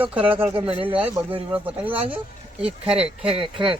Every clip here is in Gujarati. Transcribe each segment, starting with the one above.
તો ખરડ ખરડ મેળી લેવાય બબે રીવડો પતંગ લાગે. એ ખરે ખરે ખરે.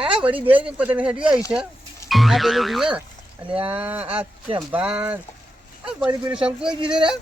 આ વળી બે ની પતંગ હેડી આવી છે. આ પેલું જોઈએ અને આ આ ચંપા આ વળી પેલું શંકુ આવી છે રે.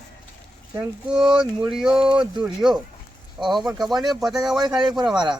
શંકુ મૂળિયો ધૂળિયો ઓહો પણ ખબર નહીં પતંગ આવવાની ખાલી પર અમારા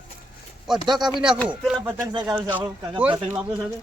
બધો કાપી નાખું. પેલા પતંગ સાહેબ આપણો કાકા પતંગ લાવો સાથે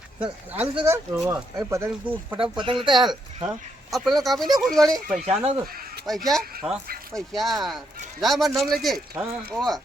છે ઓહો. અરે પતંગ તું ફટાફટ પતંગ લેતા હાલ. હા? આ પેલો કાપી નાખું વળી. પૈસા ના તો પૈસા? હા. પૈસા. જા મારું નામ લેજે. હા. ઓવા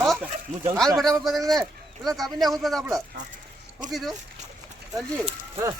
હું? જાઉં હાલ. ફટાફટ પતંગ ને પેલો કાપી નાખું પછી આપણે હા. શું કીધું? ચાલજી હા.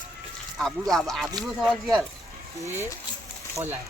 આબુ આબુ- આબુનો સવાલ છે યાર. એ ખોલાય.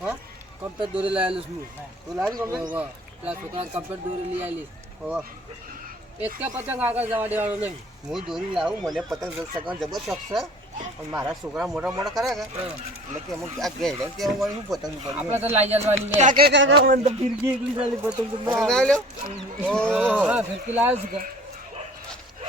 હા? કમ્પ્લેટ દોરી લાયેલું છું તું લાવી ઓહો. પેલા છોકરા કમ્પ્લેટ દોરી લઈ આવેલી. ઓવા એક કે પતંગ આગળ જવા દેવાનો નહીં. હું દોરી લાવું મને પતંગ સગન જબર શોખ છે. મારા છોકરા મોટા મોટા ખરા કે એટલે કે અમુક આ ઘેર કે હું વાળી હું પતંગ પડ્યું આપણે તો લાઈ જવાની છે. કાકા કાકા મને તો ફિરકી એકલી ચાલી પતંગ તો ના લ્યો? ઓહો. હા ફિરકી લાવ્યો છું કે.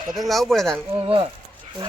પતંગ લાવવું પડે તાન ઓહો.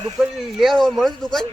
દુકાન લે આવો, મળે દુકાન?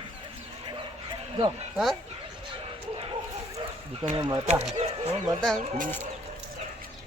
જો. હા? દુકાને મળતા હા, મળતા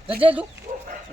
જજે તું.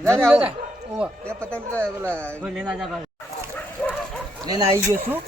જજે આવો. ઓહો. તે પતંગ તો પેલા લેના જા ભાઈ લેને આવી ગયો છું.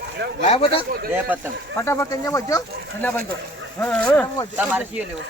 લાવ્યો બધા? બે પતંગ. ફટાફટ કઈ તમારે લેવો.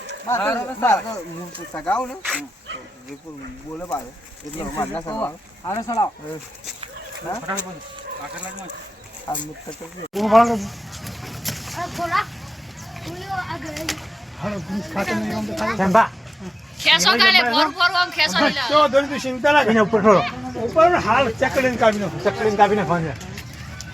સગાવ ને. બોલે પાછો. એટલે મારના સગાવ આને સડાવ આ મિત્ર તો છે. ખેસો કાલે ફોર ફોર આમ ખેસો નહીં લાવો. એના ઉપર થોડો.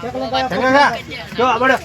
જો આબડો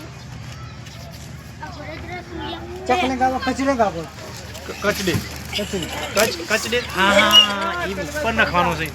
કચડી કચ કચડી. હા હા એ ઉપર નાખવાનો છે.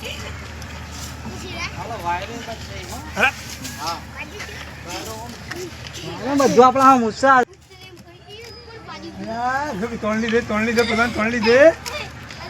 બધું આપણા હા મુસ્સા દે તોણલી દે પ્રધાન તોણલી દે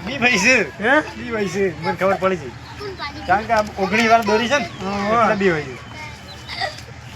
બી ભાઈ છે. હે? બી ભાઈ છે. મને ખબર પડી છે. કારણ કે આ ઓગણી વાર દોરી છે ને એટલે બી ભાઈ છે.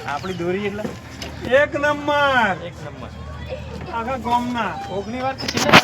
આપણી દોરી એટલે. એક નંબર. એક નંબર. આખા ગામના. વાર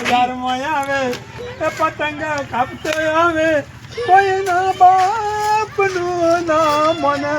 બજારમાં આવે એ પતંગ કાપતો આવે કોઈના બાપનું ના મને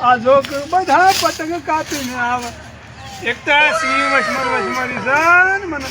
આ જોક બધા પતંગ કાપીને આવે. એક તો સિંહ વચમાં વચમાં છે મને.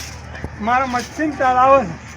મારા મચ્છીન તાર છે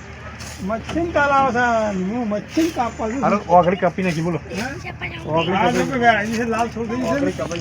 મચ્છીન કાલાવ છે. હું મચ્છીન કાપવા છું. હાલો ઓગળી કાપી નાખી બોલો. ઓગળી કાપી નાખી છે લાલ છોડી છે ઓગળી કાપી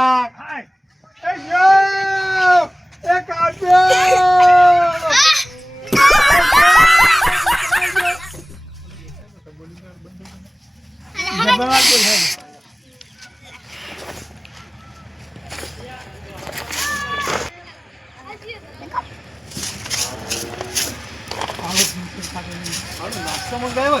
એક આપ્યો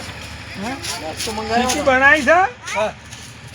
ચીકી બનાવી છે?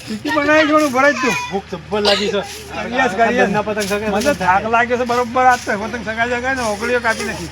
ચીકી બનાવી છે ભરાય તું? ભૂખ જબ્બર લાગી છે. કરીએ ના પતંગ સગાય મને થાક લાગ્યો છે બરોબર આ તો પતંગ સગાઈ જગાય ને ઓગળીઓ કાપી નથી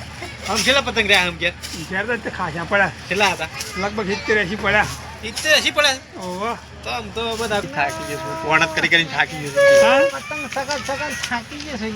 આમ કેટલા પતંગ રહ્યા આમ કે ત્યારે તો ખાસા પડ્યા. કેટલા હતા? લગભગ સિત્તેર એસી પડ્યા. ઇત્તેર એસી પડે ઓહો તો આમ તો બધા થાકી જશે વણત કરી કરીને થાકી જશે પતંગ સગા સગા થાકી જશે.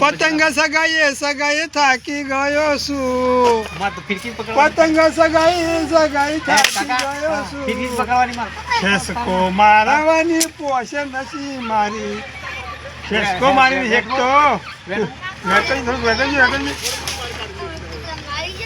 પતંગ સગાઈએ સગાઈએ થાકી ગયો છું માં તો ફિરકી પકડવા પતંગ સગાઈ સગાઈ થાકી ગયો છું ફિરકી પકડવાની માર ખેસકો મારવાની પોશે નથી મારી ખેસકો મારી હેકતો વેકન થોડું વેકન વેકન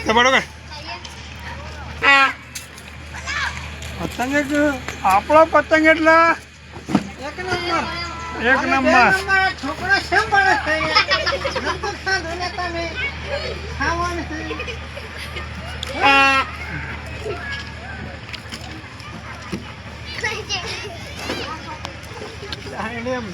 તો બરોબર પતંગ આપણો પતંગ એટલે એક નંબર. એક નંબર. છોકરો શેમ પડે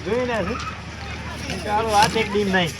જોઈ રહ્યા છે. ચાલો આ એક ડીમ નહીં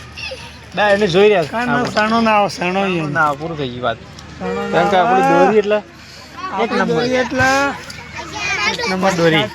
ના એને જોઈ રહ્યા કાનો સણો ના આવો સણો ના પૂરું થઈ ગયું વાત. કારણ કે આપણી દોરી એટલે એક નંબર. એટલે નંબર દોરી.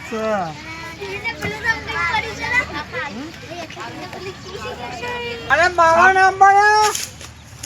અરે બાવા ના પડે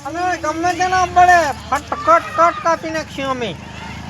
અને ગમે તે ના પડે ફટ કટ કટ કાપી નાખ્યું અમે.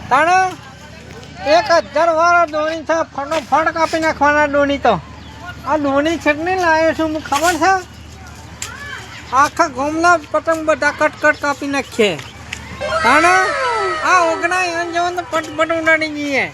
તાણે એક હજાર વાળા દોણી છે ફટોફટ કાપી નાખવાના દોણી તો. આ દોણી છેકની લાવ્યો છું મને ખબર છે? આખા ગોમલા પતંગ બધા કટ કટ કાપી નાખીએ. તાણે આ ઓગણા એમ જવાનું પટ પટ ઉડાડી જઈએ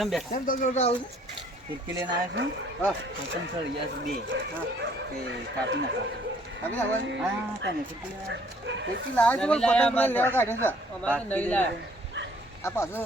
સમ બેઠ? કેમ તો જોડકા આવું ફિરકી લઈને આવ્યો છું? હા. પતંગ સર યસ બે. હા. તે કાપી નાખો. કાપી નાખો હા તને ફિરકી લેવા કેટલી લાવે છે પતંગ મને લેવા કાઢે છે? અમારે નવી નહીં આ પાછું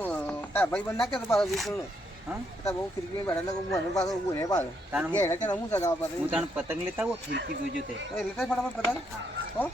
તાર ભાઈ બંધ નાખે તો પાછો વિષ્ણુ હા? તા બહુ ખીડકી બેઠા એટલે મને પાછો બોલે પાછો. તારું કે એને કે હું હું પાછો તને પતંગ લેતા હું ફિરકી જોજો તે. એ રીતે ફટાફટ પતંગ? હો?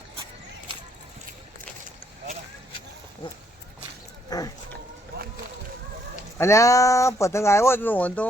અલ્યા પતંગ આવ્યો જ હું તો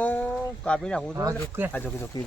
કાપી નાખું તો આ જોકી જોકી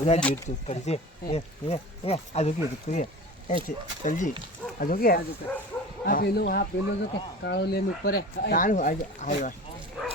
બધા જીત જીત કરી છે. એ એ એ આ જોકી જોકી એ છે ચલજી. આ જોકી આ પેલું આ પેલો જો કાળો લેમ ઉપર હે. તારું આ આવ્યો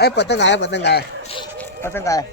એ પતંગ આયા પતંગ આયા પતંગ આયા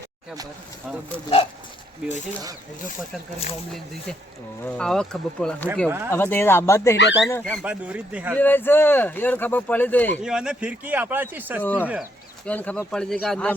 જો કરી લઈને જઈ છે. આવા ખબર પડે શું કેવું? હવે તે આબાદ દે હેડતા ને. કેમ ભાઈ દોરી જ નહીં એ છે એને ખબર પડી હાલ એ ફિરકી સસ્તી છે. કેન ખબર પડી જાય કે આ નામ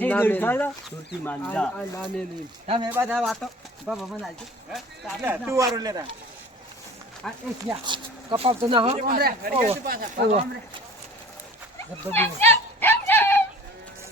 નામ સુરતી માંજા આ નામ એ નહીં તમે બધા વાતો. બાબા મને આલજો. તું વારો લેતા આ એ ક્યાં કપાવ તો ના હો.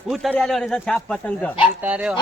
ઉતારી આલ્યો રે છાપ પતંગ. ઉતાર્યો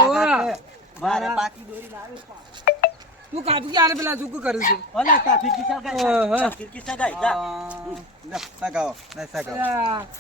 મારા પાકી દોરી લાવે તું કાપી આલે પેલા શું કરું છું. ઓલા કાપી કી સગાઈ કાપી કી સગાઈ જા. ના સગાવો ના સગાવો.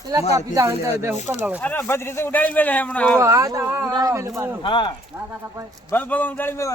પેલા કાપી જા અંદર બે હુકમ લાવો અરે ભદ્રી તો ઉડાડી મેલે હમણા. ઓ હા ઉડાડી મેલે હા. ના કાકા કોઈ બસ ભગવાન ઉડાડી મેલે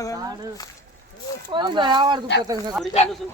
કોણ જાય આવાર તું પતંગ સગાઈ ચાલુ છું.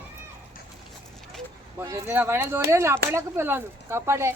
બસ એટલે વાળા દોલે ને આપણે કે પેલા કપાડે.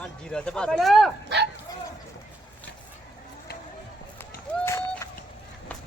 આ જીરા તો પાછો.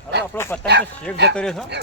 અરે આપણો પતંગ તો શેક જતો રહ્યો છે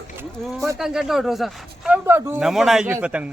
પતંગ કે દોઢો છે? આવું દોઢું. નમણ આવી ગયું પતંગ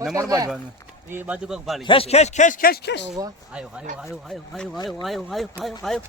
નમણ બાજવાનું એ બાજુ કોક ભાળી ખેસ ખેસ ખેસ ખેસ ખેસ આયો આયો આયો આયો આયો આયો આયો આયો આયો આયો.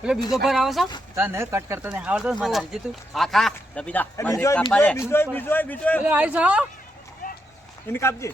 એટલે બીજો પર આવે છે? તને કટ કરતો ને આવડતો મને હાલજી તું. હા ખા દબી દા બીજો બીજો બીજો બીજો એટલે આવી છે એને કાપજે.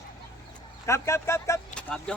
કાપ કાપ કાપ કાપ. કાપજો.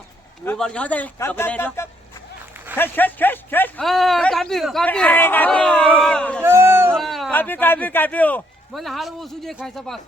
જાવ દે કાપ કાપી કાપ. કાપ્યું. કાપ્યું કાપ્યું મને હાલ ઓછું જે ખાય છે પાસ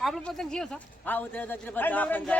આપણો પતંગ કેવો છે? હા ઉતરે તો પતંગ નવરંગ કે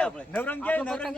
નવરંગ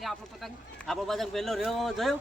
એ આપણો પતંગ. આપણો પતંગ પેલો રહ્યો જોયો?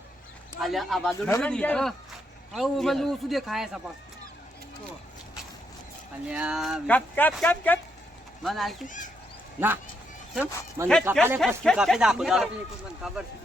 આ આ બાદુ નવરંગ હા. આવું મને ઓછું જે ખાય છે પાસ અલ્યા કપ કપ કપ કપ. મને આલકી ના. મને કપાલે ફસ્ટ કાપી દે આપો મને ખબર છે.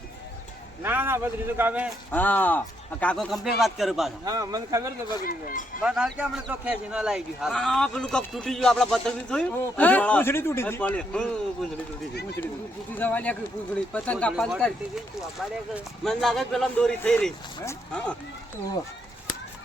ના ના બદરી નું કામે હા કાકો કંપની વાત કરું પાછો હા મને ખબર છે બદરી તો બસ હાલ કે આપણે તો ખેંચી ન લાગી ગયું હા પેલું કપ તૂટી ગયું આપડા પતંગ જોયું હે? પૂંછડી તૂટી ગઈ. પૂંછડી તૂટી ગઈ. તૂટી જવા લે કે કુકડી. પતંગ પાલ કરી. મને લાગે પેલા દોરી થઈ રહી હા.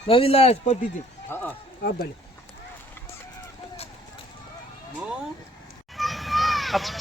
નવી લાશ પટી હતી. હા આ ભલે.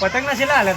પતંગ ના છેલ્લા હાલે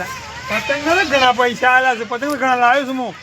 પતંગ ના ઘણા પૈસા આલ્યા છે. પતંગ ઘણા લાવ્યો છું હું.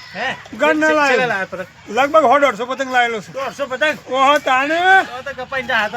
ના લાવ્યો લગભગ હો દોઢસો પતંગ લાવેલો છું. દોઢસો પતંગ? ઓહો તાને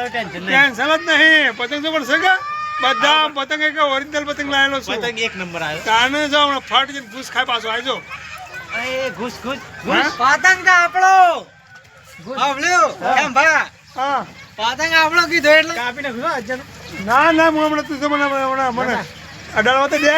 ટેન્શન જ નહીં. પતંગ તો પણ સગા બધા પતંગ એક ઓરિજિનલ પતંગ લાવેલો છું. પતંગ એક નંબર આવ્યો તાને જો હમણાં ફાટ જઈને ઘૂસ ખાઈ પાછો આવજો એ ઘૂસ ઘૂસ ઘૂસ. પતંગ તો આપણો. આવલ્યો કેમ ભા? હા. પતંગ આપણો કીધો એટલે. કાપીને નાખ્યું અજાનું ના ના હું હમણાં તું તો મને હમણાં મને અડાડવા તો દે.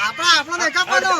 આપણા આપણો દેખા પડો.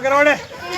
કરવાડે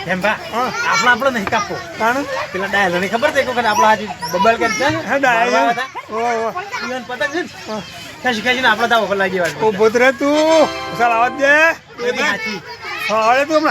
એમ બા આપણો આપણો નહીં કાપો કારણ પેલા ડાયલ ને ખબર છે કોકને આપણો હાજી બબલ કે છે? હા ડાયલ ઓ ઓ ઈવન પતંગ છે કાશી કાશી આપણો દાવો પર લાગી વાળ ઓ બોતરે તું. સાલ આવત દે. એ બી હાથી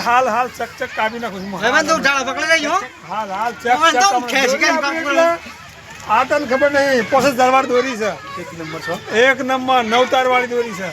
હાલ હાલ ચક ચક કાપી નાખું હવે તો ઝાડા પકડી રહ્યો હાલ હાલ ચક ચક ખેંચી કે આ તને ખબર નહીં પોસેસ દરવાર દોરી છે. એક નંબર છો? એક નંબર નવ તાર વાળી દોરી છે.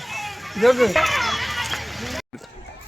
જો કે.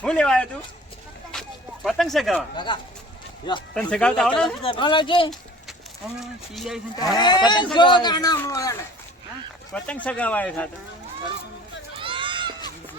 હું લેવા આવ્યો તું? પતંગ કાકા તને સગાવતા આવડે? હાલો છે. પતંગ જો સગાવા આવ્યો સાથે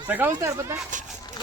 સગાવું તાર પતંગ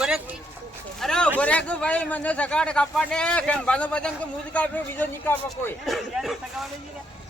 અરે કે ભાઈ મને સગાડ કાપવા દે કેમ બાનો પતંગ તો મુજ કાપ્યો બીજો નહીં કાપો કોઈ. સગાવા લઈ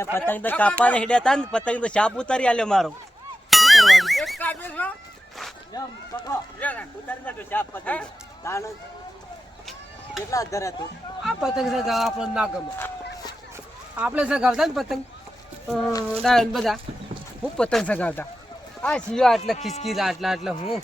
એ પતંગ તો કાપવા ને હીડ્યા હતા ને પતંગ તો છાપ ઉતારી આલ્યો મારો. છો. કેટલા આ પતંગ સગાવ આપણને ના ગમે. આપણે સગાવતા ને પતંગ? ડાયન બધા. હું પતંગ સગાવતા? આ સિયો આટલા ખિસકી આટલા આટલા હું?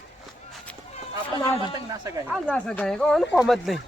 આ ના સગાય. કોણ કોમ જ નહીં.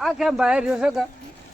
આ કેમ બહાર રહ્યો છે કે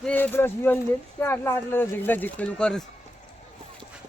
તે પેલો સિયો લે ત્યાં આટલા આટલા પેલું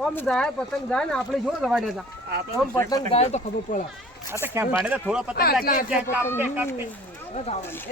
આમ જાય પતંગ જાય ને આપણે જો દવા દેતા આમ પતંગ જાય તો ખબર પડે. આ તો ક્યાં પાણી તો થોડો પતંગ આટલા લાગે આટલા ક્યાં કાપતે કાપતે.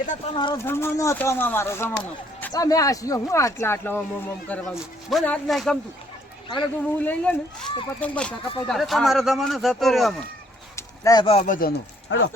એ તો તમારો જમાનો હતો મારો જમાનો. તમે આ હું આટલા આટલા ઓમ ઓમ ઓમ કરવાનું. મને આજ નહીં ગમતું. અને તું હું લઈ લે ને તો પતંગ બધા કપાઈ જાય. તમારો જમાનો જતો રહ્યો આમાં. લે બા બધાનું. હેડો.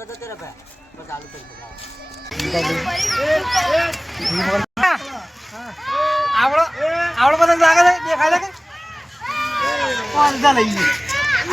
આવડો આવડો પતંગ લાગે છે દેખાય છે કોણ જા લઈ ગયું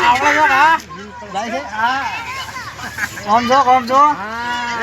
આવડો જો હા જાય છે હા ઓમ જો ઓમ જો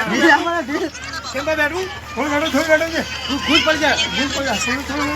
ધીરે આમાં ધીરે કેમ બેઠું થોડું બેઠું થોડું બેઠું છે ખુદ પડી જાય ભૂલ પડી જાય થોડું થોડું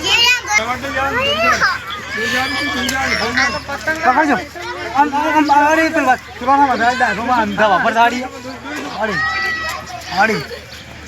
ટમાટર જવાનું દૂર જવાનું દૂર જવાનું પકડજો આમ આમ આમ અરે પેલા અંધા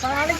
પાડી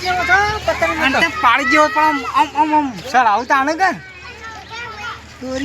જેવો પણ આમ આમ આમ આમ સર આવતા આને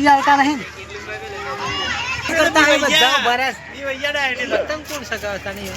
આવતા નહીં. કરતા હે બધા બરસ પતંગ કોણ સગાવતા નહીં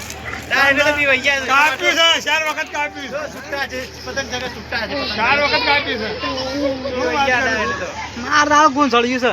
કાપ્યું છે ચાર વખત કાપ્યું છે. છૂટા છે પતંગ જગત છૂટા છે ચાર વખત કાપ્યું છે. શું વાત કરે છે? માર દાળ કોણ સળ્યું છે?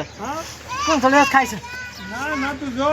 કોણ સળ્યું ખાય છે? ના ના તું જો.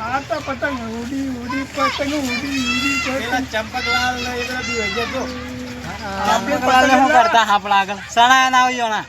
આ તો પતંગ ઉડી ઉડી પતંગ ઉડી ઉડી પતંગ. ચંપકલાલ ને એ બધા બી હોય જો. આપણે પાલે શું કરતા આપણા આગળ? સણાયા ના આવ્યો ના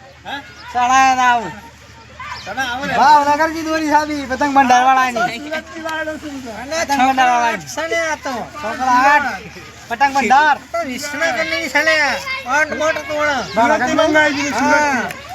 સણાયા ના. આવું દોરી સાબી પતંગ તો. પતંગ છોકરા આઠ. પતંગ ભંડાર. વિશ્વનગરની સણે મોટ મોટ તોડ. મંગાવી દીધું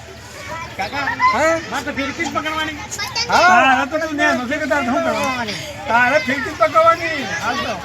તારે ફિરકી પકડવાની.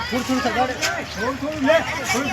થોડું થોડું સગાડે થોડું થોડું લે થોડું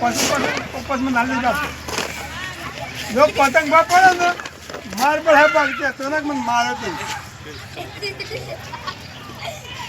પછી પછી નાલ જાવ જો પતંગ પડે ને માર પર હે ભાગ કે તને મને મારે તો.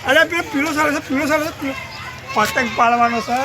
અરે પે પીળો સારો છે પીળો સારો છે પતંગ પાડવાનો છે.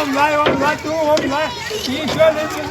ઓમ લાય ઓમ લાય તું ઓમ લાય. ઈ જો લે છે.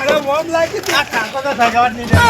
અરે ઓમ લાય કે આ કાકો તો સગાવટ નહીં દેતો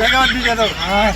સગાવટ નહીં દેતો હા.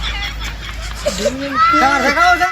તમાર સગાવો છે?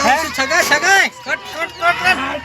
હે? સગા સગા કટ કટ કટ હું.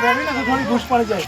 ગમી ને તો થોડી ઘૂસ પડી જાય.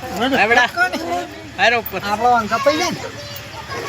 આપણો અંક કપાઈ જાય ને?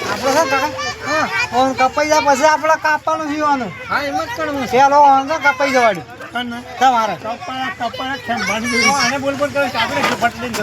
આપણો છે કપાઈ જાય પછી આપડે કાપવાનું સીવાનું હા એમ જ કરવું પેલો કપાઈ જવાડી અને તમારે. કપાળા કપાળા ખેમ બાંધી આને બોલ બોલ કરે કે આપણે શું ફટલી ને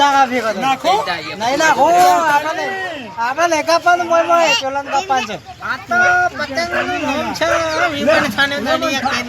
ના કાપી કરો નાખો. નહીં નાખો? આપણે આપણે નહીં મોય મોય પેલો કાપવાનું છે. આ તો પતંગનું નામ છે. વિમાન ખાને દરિયા છે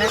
ને.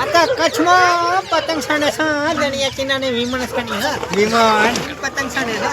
આ તો કચ્છમાં પતંગ સાને છે. દરિયા કિનારે વિમાન ખાની છે વિમાન? પતંગ સાને છે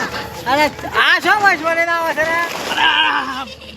અરે આ શું મજબૂરી ના આવે છે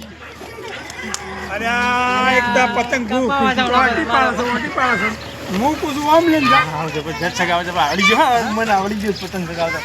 અરે આ એકદા પતંગ ભૂ વાટી પાડો છો વાટી પાડો હું પૂછું આમ લઈને જા. આવજો જટ આવડી ગયો મને આવડી ગયો પતંગ સગાવતા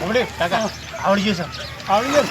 આવડે કાકા? આવડી ગયો આવડી ગયો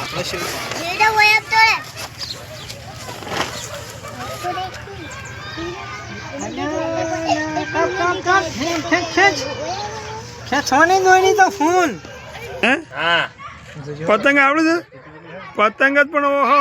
ખેંચવાની દોરી તો ફૂલ પતંગ આવડે છે? પતંગ જ પણ ઓહો.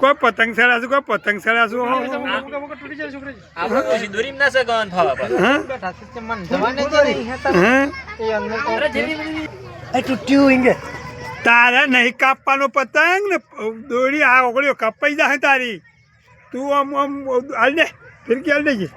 કોઈ પતંગ સડાશું કોઈ પતંગ સડાશું ઓહો તૂટ્યું હિંગે તારે નહીં કાપવાનો પતંગ ને દોરી આ ઓગળ્યો કપાઈ જાય તારી તું આમ આમ હાલ દે ફિરકી હાલ દેજે અરે ભત્રીજા તું પાણી કરી ઊભા રહેજો તું ઊભા રહેજો મને આવો ઊભા રહો ઊભા રહો ઊભા રહો ઊભા રહો ભત્રી કા ઊભા રહો ઊભા રહો લે હાજે તું ભત્રીજા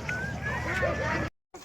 હા ઊભા રહો ઓલા જો તો એ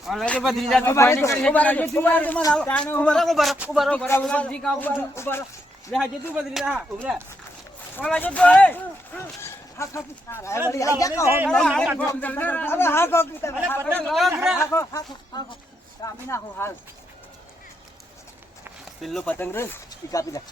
પેલો પતંગ રે કાપી નાખ.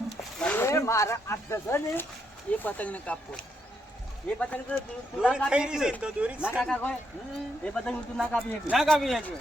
મારા આ ને. એ પતંગ ને કાપવો એ પતંગ તો તું તું ના કાપી શકે. ના કાકા કોઈ એ પતંગ તું ના કાપી શકે. ના કાપી હજુ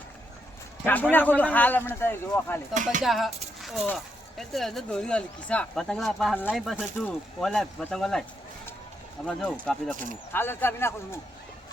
કાપી નાખો તો હાલ હમણાં તારે જોવો ખાલી. તો પજા હા ઓ એ તો એને દોરી વાળી કિસ્સા પતંગ લાવ લાઈ પાસે તું ઓલા પતંગ ઓલા હમણાં જવું કાપી નાખું હું. હાલ કાપી નાખું હું.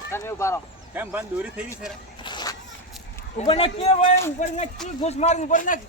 તમે ઊભા રહો. કેમ બંધ દોરી થઈ ગઈ સર ઉપર ને કે ભાઈ ઉપર નાખ કી ઘૂસ માર ઉપર નાખ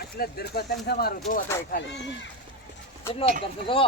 આટલે દર પતંગ છે મારો જો હતા ખાલી. કેટલો કરતો જો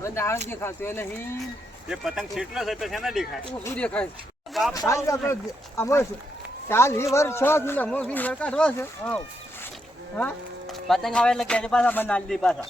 બંધ આવે દેખાતો એ નહીં. એ પતંગ છેટલો છે તો શેના દેખાય? શું દેખાય. ચાલ આપણે આમાં છે. ચાલ એ છ મહિના મો વીસ વર્ષ કાઢવા છે. હા? પતંગ આવે એટલે કેજે પાછા આલી દે પાછા.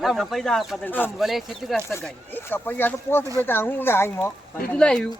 ના. કપાઈ જા પતંગ ભલે છેતી કાસ સગાઈ એ તો પોસ બેટા હું આઈ મો કીધું લાવ્યું.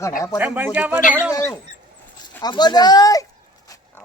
ઘણા પતંગ. આ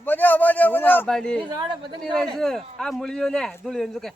બધે આ બધે બાડી પતંગની રહી છે આ મૂળિયો ને દુલિયો જો કે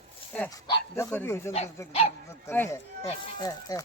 જગ, જગ, જગ, જગ કરે. એ, એ, એ.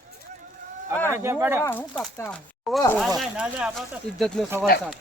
આ હું કાપતા વાહ, વાહ. ના જાય ના જાય આપણે ઇજ્જત નો સવાલ સાથ.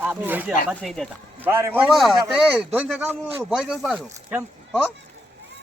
આ બી હોય છે આબાદ થઈ દેતા. બારે વાહ, મળી વાહ. જાય તે ધોઈને જગા હું ભોય દઉં પાછું. કેમ? હો?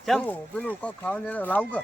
કેમ? પેલું કોક ખાવાનું લાવું કે?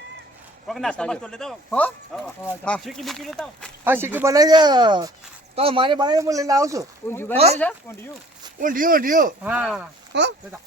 પગના સમજ તો લેતા હો? હા. ચીકી બીકી લેતા આવો. હા શીખી બનાવી તો મારે બનાવી હું લઈને આવશું ઊંધિયું બનાવે છે? ઊંધિયું. ઊંધિયું ઊંધિયું હા હા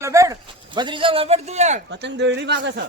લબેડ. ભત્રીજા લબેડ તું યાર. પતંગ દોડી માગે છે.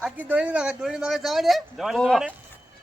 આખી દોડી માં દોડી માં જવા દે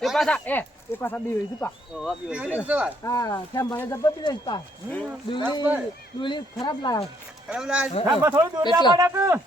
એ પાછા એ એ પાછા બી હોય પા. ઓ બી હોય છે. સવાર. હા કેમ મને બી નહીં પા. દુલી દુલી ખરાબ લાગે. ખરાબ લાગે હા બસ થોડી દોરી કેટલા? આપવા લાગ.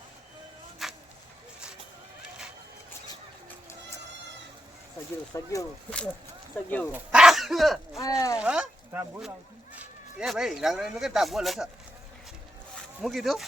સગ્યો સગ્યો સગ્યો હા? હા, એ ભાઈ રાંગડા કે તાબો લસા હું કીધું?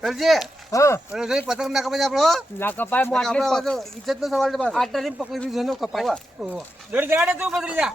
કરજે હા. પતંગ ના કપાય આપણો? ના કપાય આપણો ઇજ્જત નો સવાલ પાછો. આટલે પકડી દીધો નો કપાય. દોડી જગાડે તું ભત્રીજા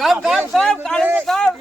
કામ કામ કામ કાળે કામ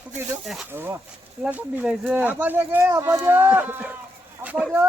શું કીધું? લગા બી ભાઈ છે. આપા દે કે આપા દે આપા દે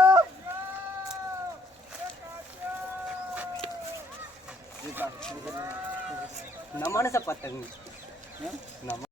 નમણ છે પતંગ નમણ.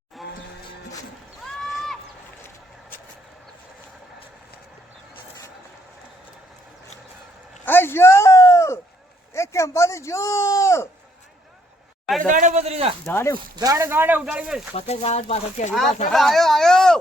પતંગ આયો આયો!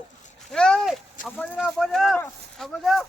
એ આપા દે આપા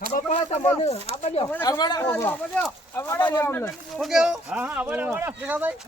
દે આપા દે ખબર પડે તમને આ બાજુ આ બાજુ આપા દે આ બાજુ અમને શું કેવું હા હા આવડે આવડે દેખાભાઈ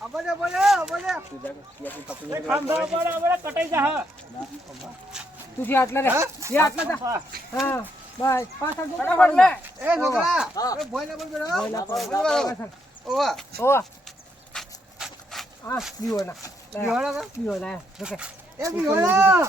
આપા દે આપા દે આપા દે એ ખામ ધરો પડે આવડે કટાઈ જા હા. તું જે આટલા રે જે આટલા જા હા બસ પાછળ જો એ છોકરા એ ભોય ના બોલ બેટા ઓવા ઓવા આ બીવોના બીવાડા કા ઓકે એ કા બીવોના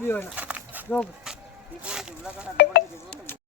જો